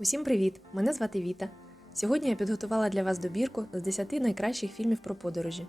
Усім привіт! Мене звати Віта. Сьогодні я підготувала для вас добірку з 10 найкращих фільмів про подорожі.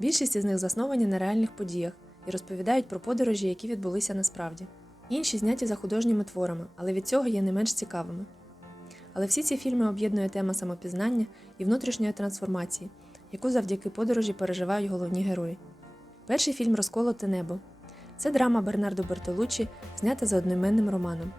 Більшість із них засновані на реальних подіях і розповідають про подорожі, які відбулися насправді. Інші зняті за художніми творами, але від цього є не менш цікавими. Але всі ці фільми об'єднує тема самопізнання і внутрішньої трансформації, яку завдяки подорожі переживають головні герої. Перший фільм Розколоте небо. Це драма Бернардо Бертолуччі, знята за одноіменним романом.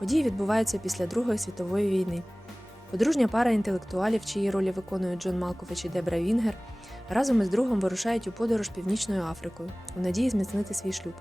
Події відбуваються після Другої світової війни. Подружня пара інтелектуалів, чиї ролі виконують Джон Малкович і Дебра Вінгер, разом із другом вирушають у подорож Північною Африкою у надії зміцнити свій шлюб.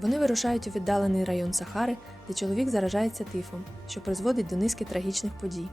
Вони вирушають у віддалений район Сахари, де чоловік заражається тифом, що призводить до низки трагічних подій.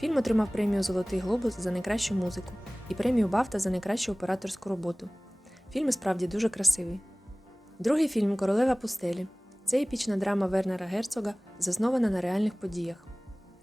Фільм отримав премію Золотий глобус за найкращу музику і премію Бафта за найкращу операторську роботу. Фільм справді дуже красивий. Другий фільм Королева пустелі. Це епічна драма Вернера Герцога, заснована на реальних подіях.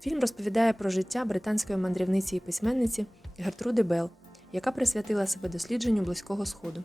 Фільм розповідає про життя британської мандрівниці і письменниці Гертруди Белл, яка присвятила себе дослідженню Близького Сходу.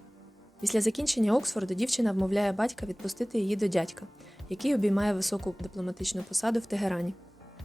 Після закінчення Оксфорду дівчина вмовляє батька відпустити її до дядька, який обіймає високу дипломатичну посаду в Тегерані.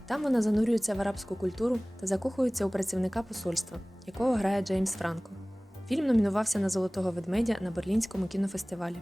Там вона занурюється в арабську культуру та закохується у працівника посольства, якого грає Джеймс Франко. Фільм номінувався на Золотого ведмедя на Берлінському кінофестивалі.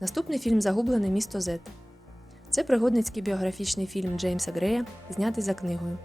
Наступний фільм Загублене місто Зет. Це пригодницький біографічний фільм Джеймса Грея, знятий за книгою.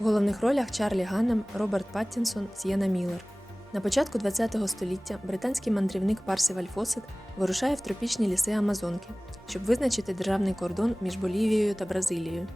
У головних ролях Чарлі Ганнем, Роберт Паттінсон, Сієна Міллер. На початку ХХ століття британський мандрівник Парсиваль Фосет вирушає в тропічні ліси Амазонки, щоб визначити державний кордон між Болівією та Бразилією.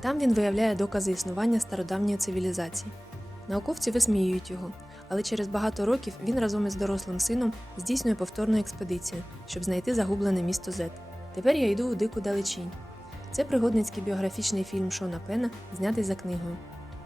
Там він виявляє докази існування стародавньої цивілізації. Науковці висміюють його, але через багато років він разом із дорослим сином здійснює повторну експедицію, щоб знайти загублене місто Зет. Тепер я йду у дику далечінь. Це пригодницький біографічний фільм Шона Пена, знятий за книгою.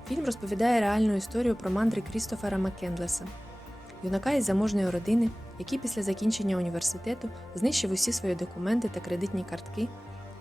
Фільм розповідає реальну історію про мандри Крістофера Маккендлеса, юнака із заможної родини, який після закінчення університету знищив усі свої документи та кредитні картки,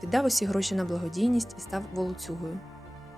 віддав усі гроші на благодійність і став волоцюгою.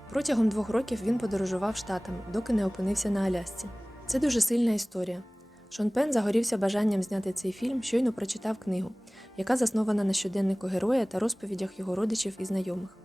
Протягом двох років він подорожував штатами, доки не опинився на Алясці. Це дуже сильна історія. Шон Пен загорівся бажанням зняти цей фільм, щойно прочитав книгу, яка заснована на щоденнику героя та розповідях його родичів і знайомих.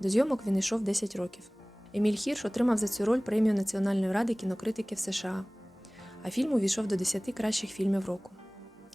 До зйомок він йшов 10 років. Еміль Хірш отримав за цю роль премію Національної ради кінокритиків США, а фільм увійшов до 10 кращих фільмів року.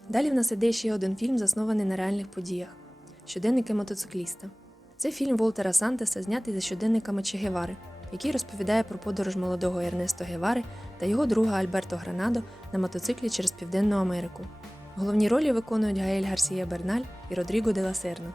Далі в нас іде ще один фільм, заснований на реальних подіях щоденники мотоцикліста. Це фільм Волтера Сантеса, знятий за щоденниками Че Гевари, який розповідає про подорож молодого Ернесто Гевари та його друга Альберто Гранадо на мотоциклі через Південну Америку. Головні ролі виконують Гаель Гарсія Берналь і Родріго де Ласерна.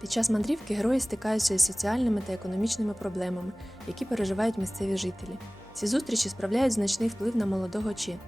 Під час мандрівки герої стикаються із соціальними та економічними проблемами, які переживають місцеві жителі. Ці зустрічі справляють значний вплив на молодого Че,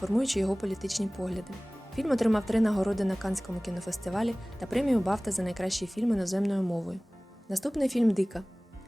формуючи його політичні погляди. Фільм отримав три нагороди на Каннському кінофестивалі та премію Бафта за найкращий фільм іноземною мовою. Наступний фільм Дика.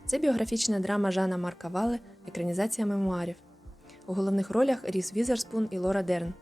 Це біографічна драма Жана Марка Вале, екранізація мемуарів. У головних ролях Ріс Візерспун і Лора Дерн.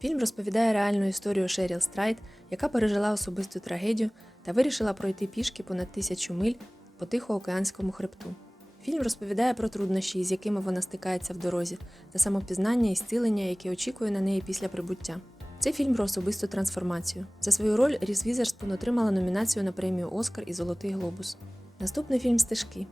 Фільм розповідає реальну історію Шеріл Страйт, яка пережила особисту трагедію та вирішила пройти пішки понад тисячу миль по Тихоокеанському хребту. Фільм розповідає про труднощі, з якими вона стикається в дорозі, та самопізнання і зцілення, яке очікує на неї після прибуття. Це фільм про особисту трансформацію. За свою роль Ріс Візерспун отримала номінацію на премію Оскар і Золотий Глобус. Наступний фільм Стежки.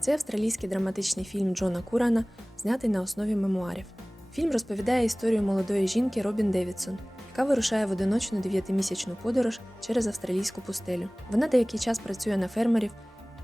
Це австралійський драматичний фільм Джона Курана, знятий на основі мемуарів. Фільм розповідає історію молодої жінки Робін Девідсон, яка вирушає в одиночну дев'ятимісячну подорож через австралійську пустелю. Вона деякий час працює на фермерів,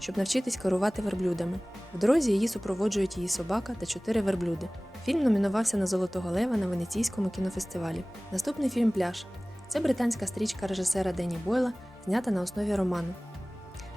щоб навчитись керувати верблюдами. В дорозі її супроводжують її собака та чотири верблюди. Фільм номінувався на Золотого Лева на Венеційському кінофестивалі. Наступний фільм Пляж. Це британська стрічка режисера Дені Бойла, знята на основі роману.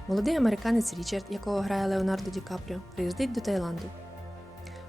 Молодий американець Річард, якого грає Леонардо Ді Капріо, приїздить до Таїланду.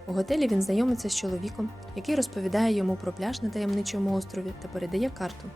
У готелі він знайомиться з чоловіком, який розповідає йому про пляж на таємничому острові та передає карту.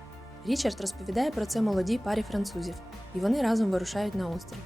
Річард розповідає про це молодій парі французів, і вони разом вирушають на острів.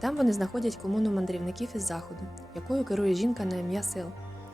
Там вони знаходять комуну мандрівників із заходу, якою керує жінка на ім'я Сел,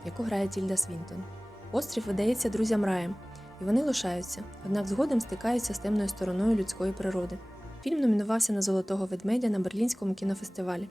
яку грає Тільда Свінтон. Острів видається друзям раєм, і вони лишаються, однак згодом стикаються з темною стороною людської природи. Фільм номінувався на Золотого ведмедя на Берлінському кінофестивалі.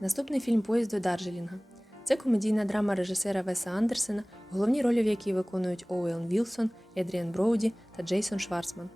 Наступний фільм Поїзд до Дарджелінга. Це комедійна драма режисера Веса Андерсена, головні ролі в якій виконують Оуен Вілсон, Едріан Броуді та Джейсон Шварцман.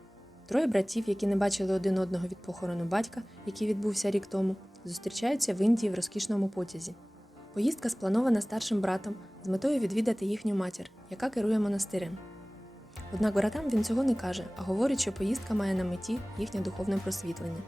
Троє братів, які не бачили один одного від похорону батька, який відбувся рік тому, зустрічаються в Індії в розкішному потязі. Поїздка спланована старшим братом з метою відвідати їхню матір, яка керує монастирем. Однак братам він цього не каже, а говорить, що поїздка має на меті їхнє духовне просвітлення.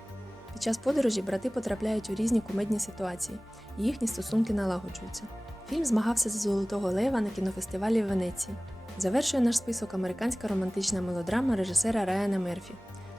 Під час подорожі брати потрапляють у різні кумедні ситуації, і їхні стосунки налагоджуються. Фільм змагався за золотого лева на кінофестивалі в Венеції. Завершує наш список американська романтична мелодрама режисера Райана Мерфі,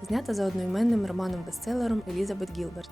знята за одноіменним романом-бестселером Елізабет Гілберт.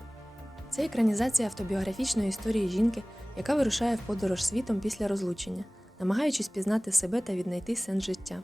Це екранізація автобіографічної історії жінки, яка вирушає в подорож світом після розлучення, намагаючись пізнати себе та віднайти сенс життя.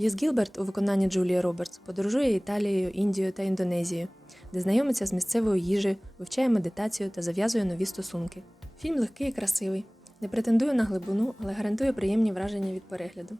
Ліс Гілберт у виконанні Джулії Робертс подорожує Італією, Індією та Індонезією, де знайомиться з місцевою їжею, вивчає медитацію та зав'язує нові стосунки. Фільм легкий і красивий, не претендує на глибину, але гарантує приємні враження від перегляду.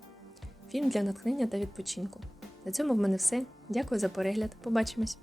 Фільм для натхнення та відпочинку. На цьому в мене все. Дякую за перегляд. Побачимось!